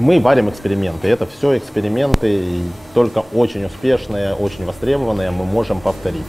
Мы варим эксперименты. Это все эксперименты, только очень успешные, очень востребованные мы можем повторить.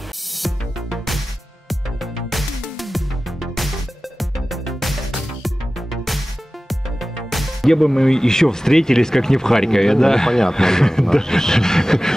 Где бы мы еще встретились, как не в Харькове, Ну, да? Понятно, да.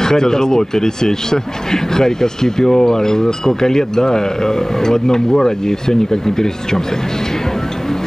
Тяжело пересечься. Харьковские пивовары. Уже сколько лет, да, э, в одном городе, и все никак не пересечемся.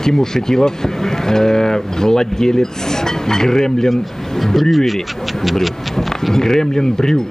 Тимур Шатилов, э, владелец Гремлин Брюери. Брю. Гремлин Брю.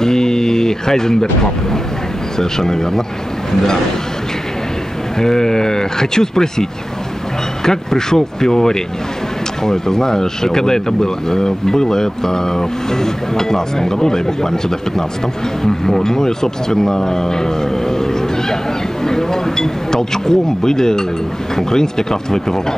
И Хайзенберг Паб. Совершенно верно. Да. Э, хочу спросить, как пришел в пивоварение? Ой, ты знаешь... И когда это было? э, Было это в 15 году, дай бог памяти, да, в 15 Вот, ну и, собственно, толчком были украинские крафтовые пивовары.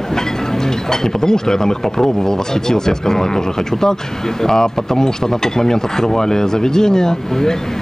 Не потому, что я там их попробовал, восхитился и сказал, я тоже хочу так, а потому что на тот момент открывали заведения,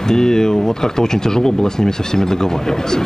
и вот как-то очень тяжело было с ними со всеми договариваться.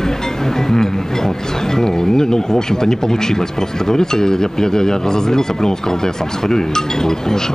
Вот. Ну, ну, ну, в общем-то, не получилось просто договориться. Я, я- я- я разозлился, плюнул, сказал, да я сам схожу и будет лучше.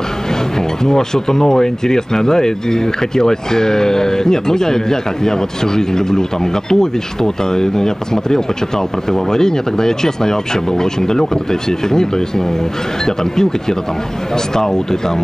Вот. Ну, а что-то новое, интересное, да? И, и хотелось... э, Нет, ну я, я как, я вот всю жизнь люблю там готовить что-то. Ну, Я посмотрел, почитал про пивоварение. Тогда я, честно, я вообще был очень далек от этой всей фигни. То есть, ну, я там пил какие-то там стауты, там...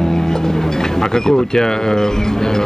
А какое у тебя э,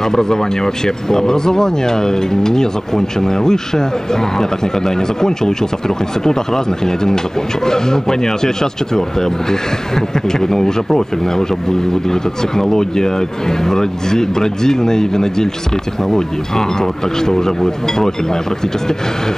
образование вообще? По... Образование незаконченное высшее. Я так никогда и не закончил. Учился в трех институтах разных и ни один не закончил. Ну, понятно. Я сейчас четвертое буду. Ну, уже профильное, уже буду эта технология броди- бродильной и винодельческие технологии. Ага. Вот, так что уже будет профильное практически.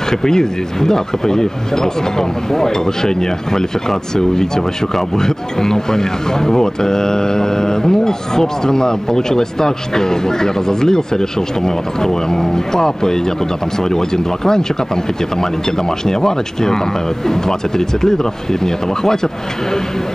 ХПИ здесь будет? Да, ХПИ, плюс потом повышение квалификации у Вити Ващука будет. Ну, понятно. Вот, э, ну, собственно, получилось так, что вот я разозлился, решил, что мы вот откроем папы, я туда там сварю один-два кранчика, там какие-то маленькие домашние варочки, там э, 20-30 литров, и мне этого хватит.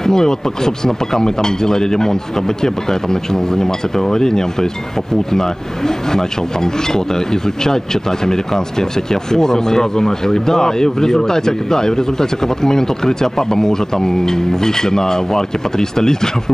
Ну и вот, собственно, пока мы там делали ремонт в кабаке, пока я там начинал заниматься пивоварением, то есть попутно начал там что-то изучать, читать американские всякие форумы. всё сразу начал и Да, и в результате, делать, и- да, и в результате, как вот к моменту открытия паба мы уже там вышли на варке по 300 литров,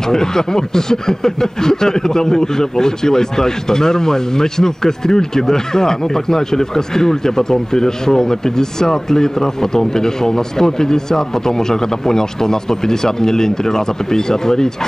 поэтому, уже получилось так, что... Нормально. Начну в кастрюльке, да? Да, ну так начали в кастрюльке, потом перешел на 50 литров, потом перешел на 150, потом уже когда понял, что на 150 мне лень три раза по 50 варить,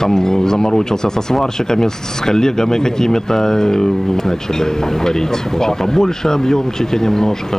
там заморочился со сварщиками, с коллегами какими-то, начали варить уже побольше объемчики немножко,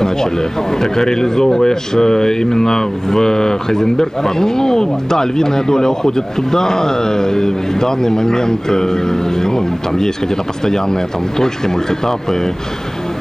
начали Так, а реализовываешь э, именно в Хайзенберг Паб? Ну, да, львиная доля уходит туда. Э, В данный момент э, ну, там есть какие-то постоянные там точки, мультиэтапы,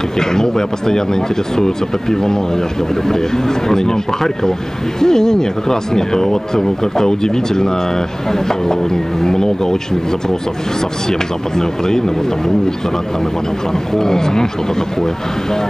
какие-то новые постоянно интересуются по пиву, ну, я же говорю, при В по Харькову? Не-не-не, как раз нет. Вот э, как-то удивительно э, много очень запросов совсем Западной Украины, вот там Ужгород, там Ивано-Франковск, ну, что-то такое.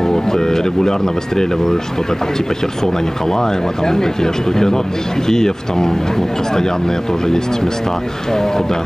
Вот э, регулярно выстреливают что-то там типа Херсона, Николаева, там такие штуки. Ну, вот Киев, там вот, постоянные тоже есть места, куда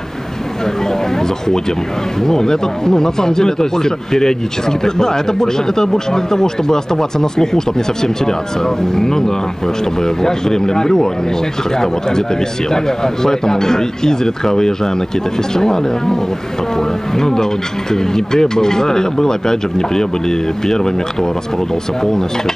заходим. Ну, это, ну, на самом деле, Ну, это, это больше... периодически так Да, это больше, да? это больше для того, чтобы оставаться на слуху, чтобы не совсем теряться. Ну да. Чтобы вот Гремлин Брю, ну, как-то вот где-то висело. Поэтому ну, изредка выезжаем на какие-то фестивали, ну, вот такое. Ну да, вот ты в Днепре был, Я да? был, опять же, в Днепре, были первыми, кто распродался полностью.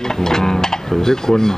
Ну, есть Прикольно.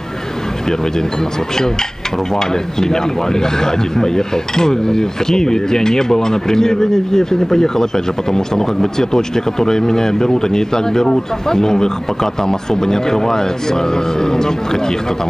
в первый день там нас вообще рвали, меня рвали, один поехал. Ну, в Киеве тебя не было, Киеве, например. в Киев я не поехал, опять же, потому что, ну, как бы те точки, которые меня берут, они и так берут. Новых пока там особо не открывается, э, каких-то там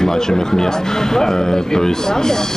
значимых мест. Э, То есть,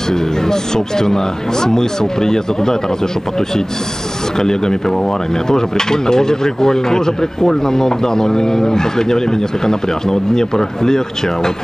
э, собственно, смысл приезда туда, это разве что потусить с коллегами-пивоварами. Тоже прикольно. Тоже конечно. прикольно. Тоже прикольно, но да, но в последнее время несколько напряжно. Вот Днепр легче, а вот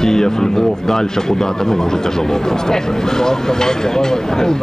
Киев, Львов, дальше куда-то, ну, уже тяжело просто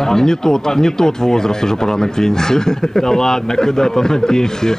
уже. Не тот, не тот возраст, уже пора на пенсию. Да ладно, куда там на пенсию?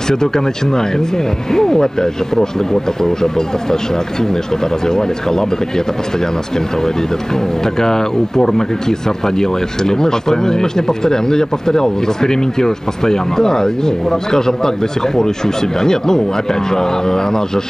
Все только начинается. Ну, опять же, прошлый год такой уже был достаточно активный, что-то развивались, коллабы какие-то постоянно с кем-то варили. Ну, Так а упор на какие сорта делаешь? Или мы, постоянно мы, мы ж не повторяем. Ну, я повторял. экспериментируешь постоянно? Да, ну, скажем так, до сих пор ищу себя. Нет, ну, опять же, она же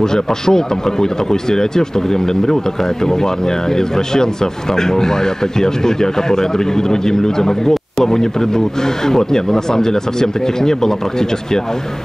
уже пошел там какой-то такой стереотип, что Гремлин Брю такая пивоварня извращенцев, там варят такие штуки, которые друг- другим людям в голову голову не придут. Вот, нет, ну на самом деле совсем таких не было. Практически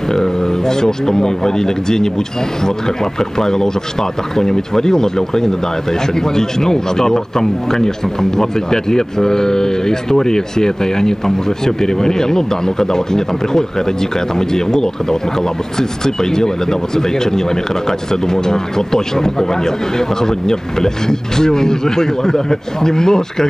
э, все, что мы варили где-нибудь, вот как, как правило, уже в Штатах кто-нибудь варил, но для Украины, да, это еще дичь. Ну, в. Штатах там, конечно, там 25 лет э, истории всей этой, они там уже все Не, переварили. ну да, ну когда вот мне там приходит какая-то дикая там идея в голову, вот когда вот мы коллабу с, с ципой делали, да, вот с этой чернилами каракатицы, я думаю, ну вот, вот точно такого нет. Нахожу, нет, блядь. Было уже. Было, да. Немножко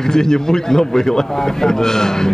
где-нибудь, но было.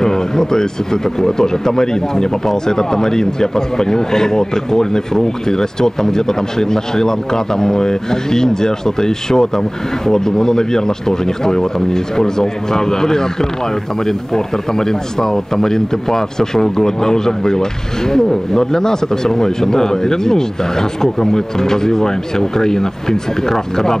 Вот, Ну, то есть это такое тоже. Тамаринт. Мне попался этот тамаринт. Я понюхал его. Прикольный фрукт. И растет там где-то там Шри- на Шри-Ланка, там э, Индия, что-то еще там. Вот, думаю, ну, наверное, что же никто его там не использовал. Да-да. Блин, открываю тамаринт портер, тамаринт стаут, тамаринт ипа, все что угодно уже было. Ну, но для нас это все равно еще Да, новое. для- дичь, ну, да. насколько мы там развиваемся, Украина, в принципе, крафт когда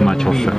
начался?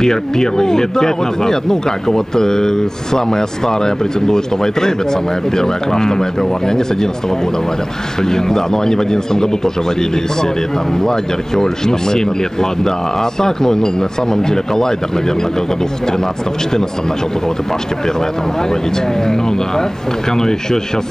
Пер- первый, лет да, пять вот назад. Нет, ну как, вот э, самая старая претендует, что White Rabbit, самая первая крафтовая пивоварня, они с 11 года варят. 11. Да, но они в 11 году тоже варили из серии там Лагер, Хёльш. Ну, там, 7 этот. лет, ладно. Да, а так, ну, ну, на самом деле Коллайдер, наверное, году в 13-14 начал только вот и Пашки первые там варить. Ну да. Так оно еще сейчас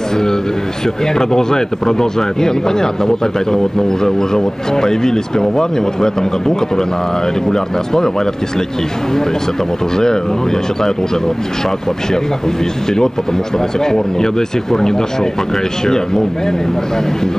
все продолжает и продолжает. Не, ну понятно, вот опять, ну вот, ну уже, уже вот появились пивоварни вот в этом году, которые на регулярной основе варят кисляки. То есть это вот уже, я считаю, это уже вот шаг вообще вперед, потому что до сих пор, ну, Я до сих пор не дошел пока еще. нет, ну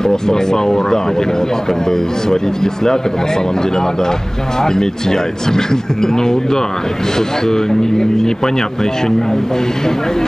просто До ну, саура да, вот, вот, как бы сварить кисляк, это на самом деле надо иметь яйца. Ну да, тут э, не- непонятно еще н-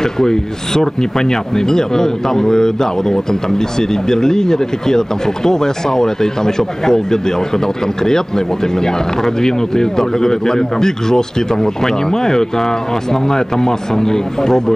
такой сорт непонятный. Нет, ну там, э, да, вот, ну, вот там, там серии берлинеры какие-то, там фруктовые сауры, это и там еще полбеды. А вот когда вот конкретный, вот именно продвинутые Да, пользователи там ламбик жесткий там вот. да. понимают, а основная эта масса ну,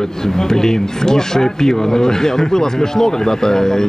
пробует, блин, скисшее пиво. Ну, Не, ну было смешно когда-то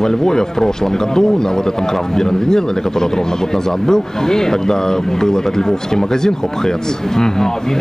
во Львове в прошлом году на вот этом крафт бир для который вот ровно год назад был. Тогда был этот львовский магазин Hop Heads.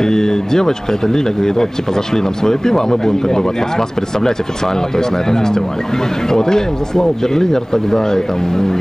И девочка, это Лиля, говорит, вот типа зашли нам свое пиво, а мы будем как бы вот вас, вас представлять официально, то есть на этом фестивале. Вот, и я им заслал Берлинер тогда, и там,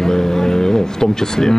э, ну, в том числе.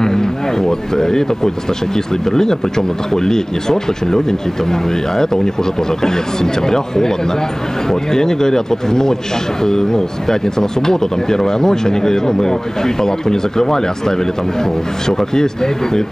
Вот, э, и такой достаточно кислый Берлинер, причем ну, такой летний сорт, очень легенький, там, и- а это у них уже тоже конец сентября, холодно. Вот, и они говорят, вот в ночь, э, ну, с пятницы на субботу, там первая ночь, они говорят, ну, мы палатку не закрывали, оставили там, ну, все как есть. Говорит,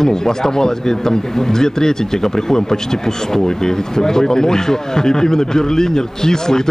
ну, оставалось, говорит, там две трети, типа, приходим почти пустой. Говорит, только ночью и именно Берлинер кислый,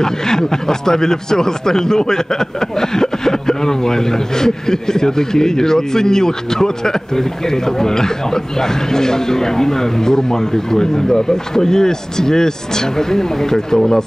оставили все остальное. Нормально. Все-таки видишь. Оценил кто-то. Кто-то, да. Гурман какой-то. Да, так что есть, есть. Как-то у нас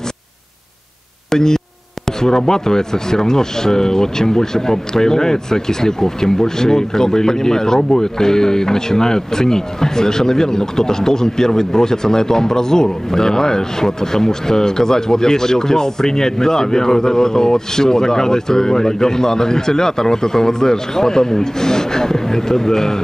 Вкус вырабатывается все равно ж, э, вот чем больше по- появляется кисляков, тем больше ну, как бы людей пробуют и начинают ценить. совершенно верно, но кто-то же должен первый броситься на эту амбразуру, понимаешь? Вот Потому что сказать, вот я сварил шквал кис- принять на да, себя вот, это, вот, это вот все, за да, вот, на говна на вентилятор, вот это вот, знаешь, хватануть. Это да.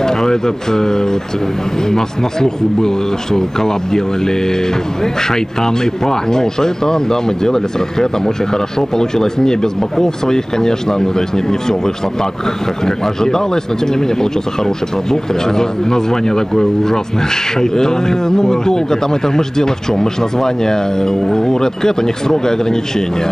А этот э, вот э, нас на слуху был, что коллаб делали Шайтан и Па. Ну, шайтан, да, мы делали с Редхэтом, очень хорошо получилось, не без боков своих, конечно, ну, то есть не, не все вышло так, как, ожидалось, но тем не менее получился хороший продукт, реально. Название такое ужасное. Шайтан Э, Ну, мы долго там, это мы же дело в чем? Мы же название, у Red Cat у них строгое ограничение.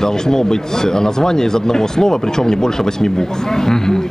Должно быть название из одного слова, причем не больше восьми букв.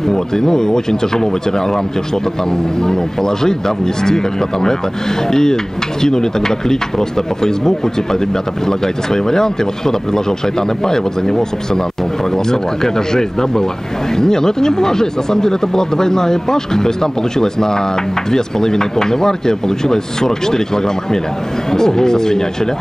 Вот, и ну, очень тяжело в эти рамки что-то там ну, положить, да, внести, как-то там это. И кинули тогда клич просто по Фейсбуку, типа, ребята, предлагайте свои варианты. И вот кто-то предложил Шайтан и Па, и вот за него, собственно, ну, Ну, проголосовали. какая-то жесть, да, была? Не, ну это не была жесть. На самом деле это была двойная пашка. То есть там получилось на 2,5 тонны варки получилось 44 килограмма хмеля. Мы Ого. Засвинячили.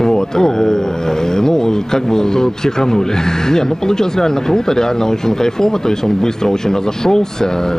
Вот. Э, Ну, как бы... вы психанули. Не, ну получилось реально круто, реально очень кайфово. То есть он быстро очень разошелся. Э,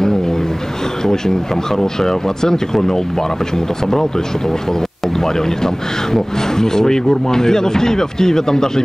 Ну, очень там хорошие оценки, кроме олдбара почему-то собрал. То есть что-то вот в Алдбаре у них там, ну, Ну, свои гурманы. не, ну в Киеве, в Киеве там даже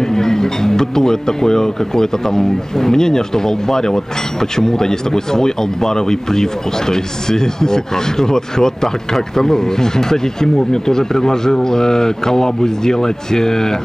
бытует такое какое-то там мнение, что в Алдбаре вот почему-то есть такой свой алдбаровый привкус. То есть вот, вот так как-то, ну. Кстати, Тимур мне тоже предложил э, коллабу сделать э,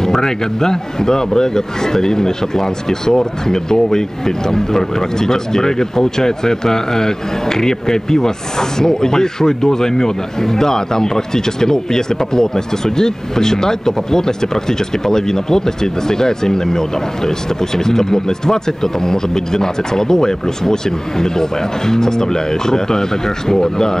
Брегат, да? Да, брегот, старинный шотландский сорт, медовый, там пр- практически. Брегат, получается, это э, крепкое пиво с Ну, есть- большой дозой меда. Да, там практически, ну, если по плотности судить, посчитать, то по плотности практически половина плотности достигается именно медом. То есть, допустим, если у тебя плотность 20, то там может быть 12 солодовая плюс 8 медовая составляющая. крутая такая штука, Вот, да,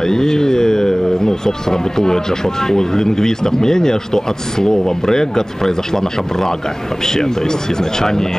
и, ну, собственно, бытует же вот у лингвистов мнение, что от слова брегат произошла наша брага вообще, то есть изначально. не.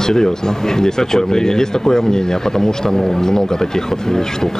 Серьезно, есть Да такое мнение, есть такое мнение, потому что, ну, много таких вот штук.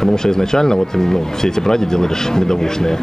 Потому что изначально вот, ну, все эти браги делали медовушные,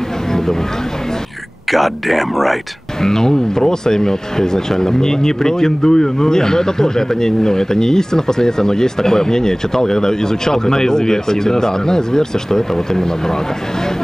You're goddamn right. Ну, Проса и мед изначально было. не, не Ну, претендую, ну, не, ну это тоже, это не, ну, это не истина впоследствии, но есть такое мнение, читал, когда изучал. Одна из долго версий, эти- да, да, одна из версий, что это вот именно брага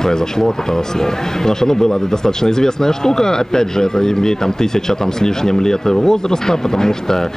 произошло от этого слова. Потому что, ну, была достаточно известная штука, опять же, это ей там тысяча там с лишним лет возраста, потому что,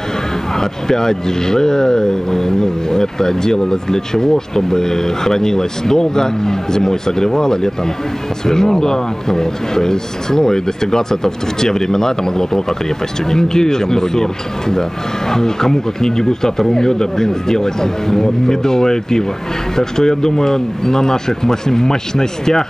опять же, ну, это делалось для чего? Чтобы хранилось долго, зимой согревало, летом освежало. Ну да. Вот, то есть, ну, и достигаться это в, в те времена это могло только крепостью, ни- Интересный чем другим. сорт. Да. Ну, кому как не дегустатору меда, блин, сделать Вот медовое пиво. Так что я думаю, на наших мощ- мощностях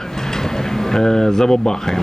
э, забабахаем.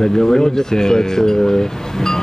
Медик, Договоримся. кстати,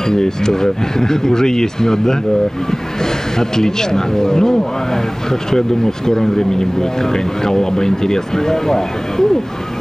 есть уже. Уже есть мед, да? Да. Отлично. Ну, так что я думаю, в скором времени будет какая-нибудь коллаба интересная.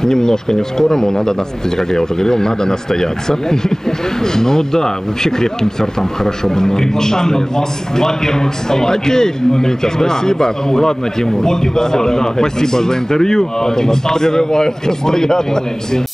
Немножко не в скором, но надо, как я уже говорил, надо настояться. Ну да, вообще крепким сортам хорошо бы. Приглашаем на два, первых стола. Окей, Витя, спасибо. Ладно, Тимур. Спасибо за интервью. А, категории постоянно.